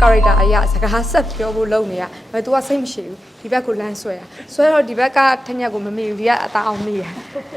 character အရာစကားဆက်ပြောဖို့လုပ်နေရဒါပေမဲ့ तू ကစိတ်မရှိဘူးဒီဘက်ကိုလမ်းဆွဲတာဆွဲတော့ဒီဘက်ကထက်ညက်ကိုမမိဘူးဒီကအသားအောင်မိရ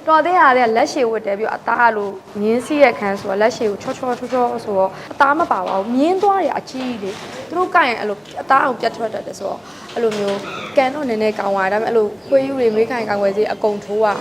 တော်သေးရတယ်လက်ရှည်ဝတ်တယ်ပြီးတော့အသားလို့မြင်းစီးရဲ့ခန်းဆိုတော့လက်ရှည်ကိုချောချောချောချောဆိုတော့အသားမပါပါဘူးမြင်းသွားရအကြီးလေသူတို့ကရင်အဲ့လိုအသားအောင်ပြတ်ထွက်တတ်တယ်ဆိုတော့အဲ့လိုမျိုးကန်တော့နည်းနည်းကောင်းသွားတယ်ဒါပေမဲ့အဲ့လိုခွေးယူတွေမေးခိုင်ကောင်းဝယ်စီအကုန်ထိုးอ่ะ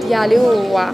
ဒီဟာလေးကိုဟာ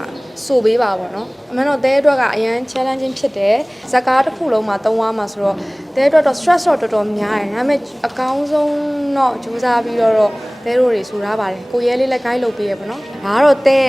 ဆိုပေးပါပေါ့နော်အမှန်တော့တဲအတွက်ကအရန် challenging ဖြစ်တယ်ဇက်ကားတစ်ခုလုံးမှာသုံးသွားမှာဆိုတော့တဲအတွက်တော့ stress တော့တော်တော်များတယ်ဒါပေမဲ့အကောင်းဆုံးတော့ကြိုးစားပြီးတော့တော့တဲတို့တွေဆိုထားပါတယ်ကိုရဲလေးလည်း guide လုပ်ပေးရပေါ့နော်ဒါကတော့တဲ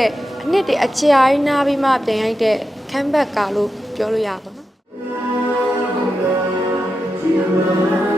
အနှစ်တည်းအကြာကြီးနားပြီးမှပြန်ရိုက်တဲ့ comeback ကာလို့ပြောလို့ရပါတော့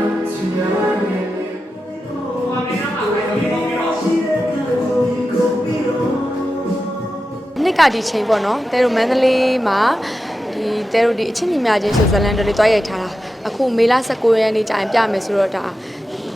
နော်နှစ်ကဒီချိန်ပေါ့နော်တဲတို့မန္တလေးမှာဒီတဲတို့ဒီအချင်းညီမချင်းဆိုဇလန်တော်လေးတွားရိုက်ထားတာအခုမေလ19ရက်နေ့ကြာရင်ပြမယ်ဆိုတော့ဒါ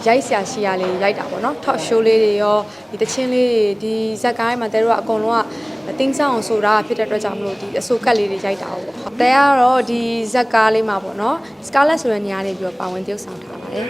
ရိုက်ဆရာရှိရလေးရိုက်တာပေါ့နော် talk show လေးတွေရောဒီတချင်းလေးတွေဒီဇက်ကိုင်းမှာတဲတို့ကအကုန်လုံးကတင်းဆောင်အောင်ဆိုတာဖြစ်တဲ့အတွက်ကြောင့်မလို့ဒီအစိုးကတ်လေးတွေရိုက်တာပေါ့ဟုတ်တဲကတော့ဒီဇက်ကားလေးမှာပေါ့နော် Scarlett ဆိုတဲ့နေရာနေပြီးတော့ပါဝင်တရုပ်ဆောင်ထားပါတယ်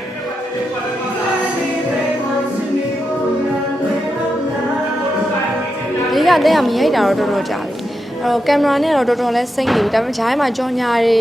ကတဲ့ကမရိုက်တာတော့တော်တော်ကြာပြီအဲ့တော့ကင်မရာနဲ့တော့တော်တော်လဲစိမ့်နေပြီဒါပေမဲ့ဂျားထဲမှာကြော်ညာတွေ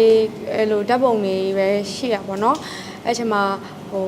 အဲ့လိုဓာတ်ပုံတွေပဲရှိရပါတော့အဲ့ချိန်မှာဟို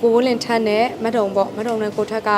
ကိုဝင်းလင်ထန်းနဲ့မတ်တုံပေါ့မတ်တုံနဲ့ကိုထက်က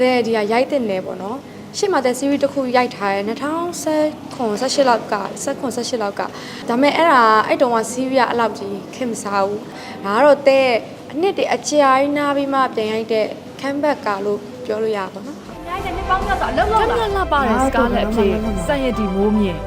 တဲ့ဒီကရိုက်တဲ့နယ်ပေါ့နော်ရှေ့မှာတဲ့ series တစ်ခုရိုက်ထားတယ်2018လောက်က19 18လောက်ကဒါပေမဲ့အဲ့ဒါအဲ့တုန်းက series ကအဲ့လောက်ကြီးခင်မစားဘူးဒါကတော့တဲ့အနှစ်တည်းအကြာကြီးနားပြီးမှပြန်ရိုက်တဲ့ comeback ကလို့ပြောလို့ရပါတော့ ရိုက်တဲ့နှစ်ပေါင်းများစွာအလုံးလုံးကလာနလပါတဲ့စကားလက်အဖြစ်စံရည်ဒီမိုးမြင့်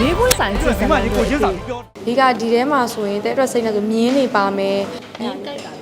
လေးပွင့်ဆိုင်ချစ်စံဒီမှာဒီကိုချင်းစာပြောဒီကဒီထဲမှာဆိုရင်တဲ့အတွက်စိတ်နဲ့ဆိုမြင်းနေပါမယ်မြင်းကြိုက်တာ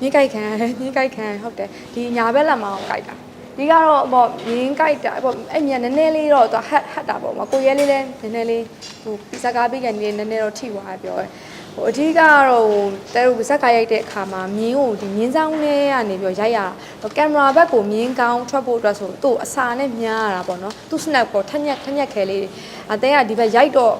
မြင်းကြိုက်ခံမြင်းကြိုက်ခံဟုတ်တယ်ဒီညာဘက်လက်မအောင်ကြိုက်တာဒီကတော့ပေါ့မြင်းကြိုက်တာပေါ့အဲ့မြန်နည်းနည်းလေးတော့သူဟတ်ဟတ်တာပေါ့မကိုရဲလေးလည်းနည်းနည်းလေးဟိုစကားပေးကန်လေးနည်းနည်းတော့ထိသွားပြောတယ် ဟိုအဓိကကတော့ဟိုတဲတို့ဇက်ကရိုက်တဲ့အခါမှာမြင်းကိုဒီမြင်းဆောင်လေးကနေပြီးရိုက်ရတာဟိုကင်မရာဘက်ကိုမြင်းကောင်းထွက်ဖို့အတွက်ဆိုသူ့အစာနဲ့မြားရတာပေါ့နော်သူ့ snap ကိုထက်ညက်ထက်ညက်ခဲလေးအတဲကဒီဘက်ရိုက်တော့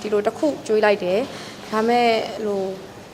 ဒီလိုတစ်ခုကျွေးလိုက်တယ်ဒါမဲ့ဟို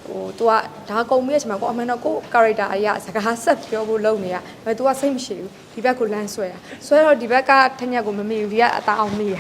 ဟို तू ကဒါကုံပြီးတဲ့အချိန်မှာကိုအမှန်တော့ကို character အရာစကားဆက်ပြောဖို့လုပ်နေရဒါပေမဲ့ तू ကစိတ်မရှိဘူးဒီဘက်ကိုလမ်းဆွဲတာဆွဲတော့ဒီဘက်ကထက်ညက်ကိုမမိဘူးဒီကအသားအောင်မိရ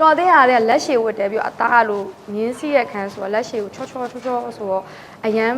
တော်သေးရတယ်လက်ရှည်ဝတ်တယ်ပြီးတော့အသားလို့မြင်းစီးရဲ့ခန်းဆိုတော့လက်ရှည်ကိုချောချောချောချောဆိုတော့အရန်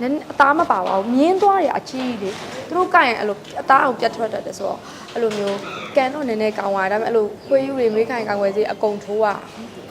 နည်းအသားမပါပါဘူးမြင်းသွားရအကြီးလေသူတို့ကရင်အဲ့လိုအသားအောင်ပြတ်ထွက်တတ်တယ်ဆိုတော့အဲ့လိုမျိုးကန်တော့နည်းနည်းကောင်းသွားတယ်ဒါပေမဲ့အဲ့လိုခွေးယူတွေမေးခိုင်ကောင်းဝယ်စီအကုန်ထိုးอ่ะ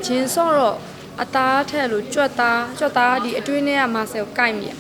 ဂျင်းစော့တော့ အသားထက်လို့ကြွက်သားကြွက်သားဒီအတွင်းထဲကမဆယ်ကိုကိုက်မိရ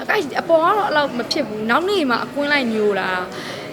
အကိုက်အပေါ်ကတော့အဲ့လောက်မဖြစ်ဘူးနောက်နေ့မှအကွင်းလိုက်ညိုလာ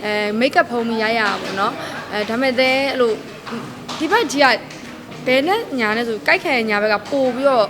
အဲမိတ်ကပ်ဖုံးမရရပါဘူးเนาะအဲဒါမဲ့တဲ့အဲ့လိုဒီဘက်ကြီးကဘယ်နဲ့ညာနဲ့ဆိုကိုက်ခဲညာဘက်ကပို့ပြီးတော့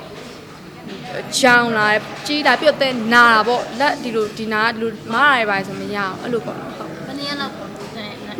ကြောင်လာကြီးလာပြတ်တဲ့နာတာပေါ့လက်ဒီလိုဒီနာဒီလိုမားရပါဆိုမရအောင်အဲ့လိုပေါ့ဟုတ် ဘယ်နည်းလောက်ပေါ့နဲ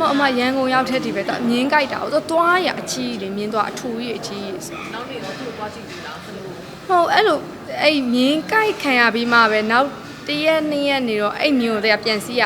မဟုတ်အမရန်ကုန်ရောက်တဲ့ဒီပဲတော့မြင်းကြိုက်တာတော့သွားရအချီးလေမြင်းသွားအထူကြီးအချီးဆိုနောက်နေ့တော့သူ့ကိုသွားကြည့်ပြီလားဘယ်လိုဟုတ်အဲ့လိုအဲ့မြင်းကြိုက်ခံရပြီးမှပဲနောက်တရက်နှစ်ရက်နေတော့အဲ့မြင်းကိုတည်းကပြန်စီးရ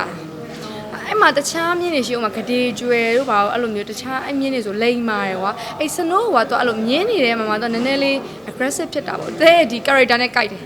အဲ့မှာတခြားမြင်းတွေရှိအောင်မှာဂဒေကျွယ်တို့ပါတော့အဲ့လိုမျိုးတခြားအဲ့မြင်းတွေဆိုလိမ့်မာတယ်ကွာအဲ့စနိုးကတော့အဲ့လိုမြင်းနေတဲ့မှာတော့နည်းနည်းလေး aggressive ဖြစ်တာပေါ့တဲ့ဒီ character နဲ့ကြိုက်တယ်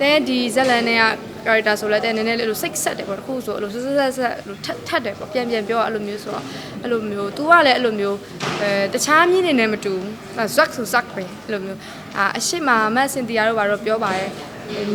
တဲ့ဒီဇက်လန်နဲ့က character ဆိုလဲတဲ့နည်းနည်းလေးအဲ့လိုစိတ်ဆက်တယ်ပေါ့တခုဆိုအဲ့လိုဆက်ဆက်ဆက်အဲ့လိုထက်ထက်တယ်ပေါ့ပြန်ပြန်ပြောအဲ့လိုမျိုးဆိုတော့အဲ့လိုမျိုး तू ကလည်းအဲ့လိုမျိုးအဲတခြားမြင်းတွေနဲ့မတူဘူး zack ဆို zack ပဲအဲ့လိုမျိုးအာအရှိမမတ်စင်တီယာတို့ဘာတော့ပြောပါရဲ့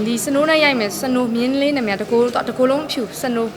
ဒီစနိုးနဲ့ရိုက်မယ်စနိုးမြင်းလေးနဲ့များတကိုးတကိုးလုံးဖြူစနိုး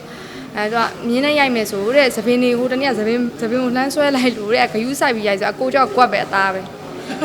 အဲသူကမြင်းနဲ့ရိုက်မယ်ဆိုတဲ့သပင်းတွေကိုတနေ့ကသပင်းသပင်းကိုလှမ်းဆွဲလိုက်လို့တဲ့ဂယူးဆိုင်ပြီးရိုက်ဆိုအကိုကြောက်ကွက်ပဲအသားပဲ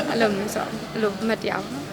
အဲ့လိုမျိုးဆိုတော့အဲ့လိုမှတ်တရားပါအဲ့တော့ခုရောခံရ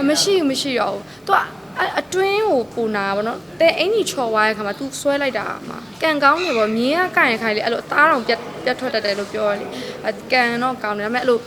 အမရဲ့တင်အမရှိဘူးမရှိတော့ဘူးသူကအဲ့အတွင်းကိုပူနာပါတော့တဲအင်ကြီးချော်သွားတဲ့ခါမှာ तू ဆွဲလိုက်တာမှာကန်ကောင်းနေပေါ့မြင်းကကန်ရခိုင်လေအဲ့လိုအသားတော်ပြတ်ပြတ်ထွက်တတ်တယ်လို့ပြောရလေအကန်တော့ကောင်းတယ်ဒါပေမဲ့အဲ့လို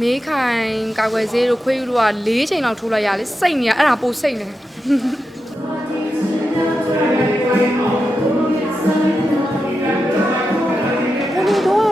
မေးခိုင်ကာကွယ်ဆေးတို့ခွေးယူတို့က၄ချိန်လောက်ထိုးလိုက်ရလေစိတ်နေရအဲ့ဒါပိုစိတ်နေ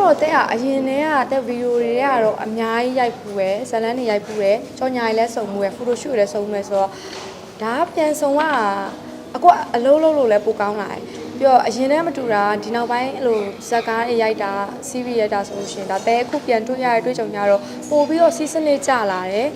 တော့တဲ့ကအရင်တည်းကတဲ့ဗီဒီယိုတွေကတော့အများကြီးရိုက်ပူပဲဇလန်းတွေရိုက်ပူတယ်ကြော်ညာတွေလည်းစုံမှုပဲဖိုတိုရှူလည်းစုံမှုပဲဆိုတော့ဒါပြန်စုံကအကိုကအလုံးလုံးလို့လည်းပိုကောင်းလာတယ်ပြီးတော့အရင်တည်းမတူတာဒီနောက်ပိုင်းအဲ့လိုဇက်ကားတွေရိုက်တာစီးရီရိုက်တာဆိုလို့ရှိရင်ဒါတဲအခုပြန်တွေ့ရတဲ့တွေ့ကြုံကြတော့ပို့ပြီးတော့စီးစနစ်ကျလာတယ်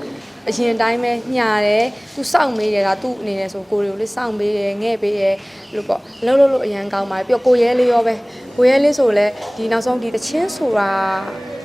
အရင်တိုင်းပဲညာတယ်သူစောင့်မေးတယ်ဒါသူ့အနေနဲ့ဆိုကိုရီကိုလေးစောင့်ပေးတယ်ငဲ့ပေးတယ်လို့ပေါ့လှုပ်လှုပ်လို့အရန်ကောင်းပါတယ်ပြီးတော့ကိုရဲလေးရောပဲ ကိုရဲလေးဆိုလဲဒီနောက်ဆုံးဒီတချင်းဆိုတာ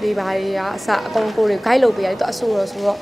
လေးပါတွေကအစအကုန်ကိုရီ guide လုပ်ပေးရတယ်သူအဆိုတော့ဆိုတော့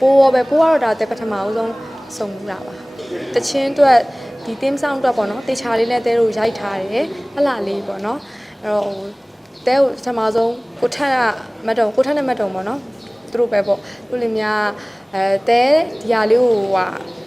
ပိုးရောပဲပိုးကတော့ဒါတဲပထမအဆုံးစုံမှုတာပါတချင်းအတွက်ဒီ theme song အတွက်ပေါ့နော်တေချာလေးနဲ့တဲတို့ရိုက်ထားတယ်ဟလာလေးပေါ့နော်အဲ့တော့ဟိုတဲကိုပထမဆုံးကိုထက်ကမတ်တုံကိုထက်နဲ့မတ်တုံပေါ့နော်သူတို့ပဲပေါ့သူလင်များအဲတဲဒီဟာလေးကိုဟာ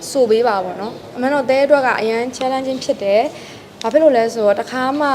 စိုးပေးပါပေါ့နော်အမှန်တော့တဲအတွက်ကအရန် challenging ဖြစ်တယ် ဘာဖြစ်လို့လဲဆိုတော့တခါမှ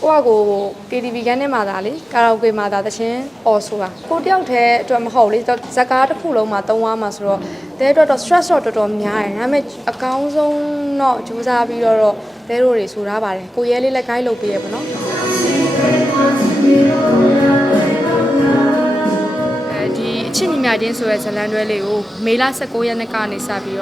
ဟိုကိုယ့်အကို KTV ကန်းထဲမှာသာလေကာရာအိုကေမှာသာတခြင်းអော်ဆိုတာကိုတယောက်တည်းအတွက်မဟုတ်လေဇက်ကားတစ်ခုလုံးမှာသုံးသွားမှာဆိုတော့တဲအတွက်တော့ stress တော့တော်တော်များတယ်ဒါပေမဲ့အကောင်းဆုံးတော့ကြိုးစားပြီးတော့တော့တဲတို့တွေဆိုထားပါတယ်ကိုရဲလေးလည်း guide လုပ်ပေးရပါတော့အဲဒီအချစ်ညီမချင်းဆိုရဲဇလန်တွဲလေးကိုမေလ19ရက်နေ့ကနေစပြီး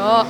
တော့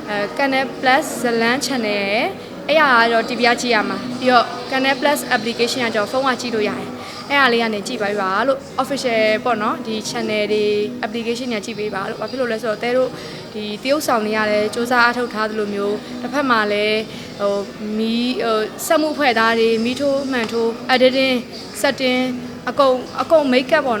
အဲ Canal Plus ဇလန် channel ရဲ့ အဲ့ဟာကတော့ TV ကကြည့်ရမှာပြီးတော့ Canal Plus application ကကြောင့်ဖုန်းကကြည့်လို့ရတယ်အဲ့ဟာလေးကနေကြည့်ပါပါလို့ official ပေါ့နော်ဒီ channel တွေ application တွေကြည့်ပေးပါလို့ဘာဖြစ်လို့လဲဆိုတော့တဲတို့ဒီတရုပ်ဆောင်တွေရတယ်စူးစမ်းအထောက်ထားသလိုမျိုးတစ်ဖက်မှာလည်းဟိုမီးဟိုစက်မှုဖွဲ့သားတွေမီးထိုးမှန်ထိုး editing setting အကုန်အကုန် make up ပေါ့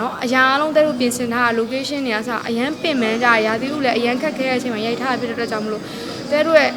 နော်အရာအလုံးတဲတို့ပြင်ဆင်ထားတာ location တွေကစအရန်ပင်ပန်းကြရာသီဥလည်းအရန်ခက်ခဲတဲ့အချိန်မှာရိုက်ထားဖြစ်တဲ့အတွက်ကြောင့်မလို့တဲတို့ရဲ့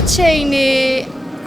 အချိန်နေ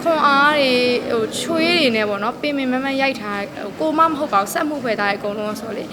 ခွန်အားတွေဟိုချွေးတွေနဲ့ပေါ့နော်ပင်ပင်မမရိုက်ထားကိုမမဟုတ်ပါဘူးဆက်မှုဖွဲ့ထားတဲ့အကုန်လုံးဆိုလေ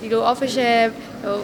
ဒီလို official ဟို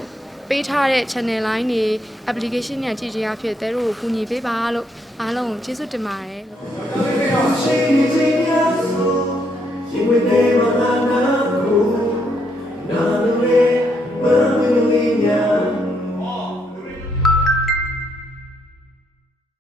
ပေးထားတဲ့ channel line တွေ application တွေကြည့်ကြရဖြစ်တဲ့တို့ကိုကူညီပေးပါလို့အားလုံးကျေးဇူးတင်ပါတယ်လို့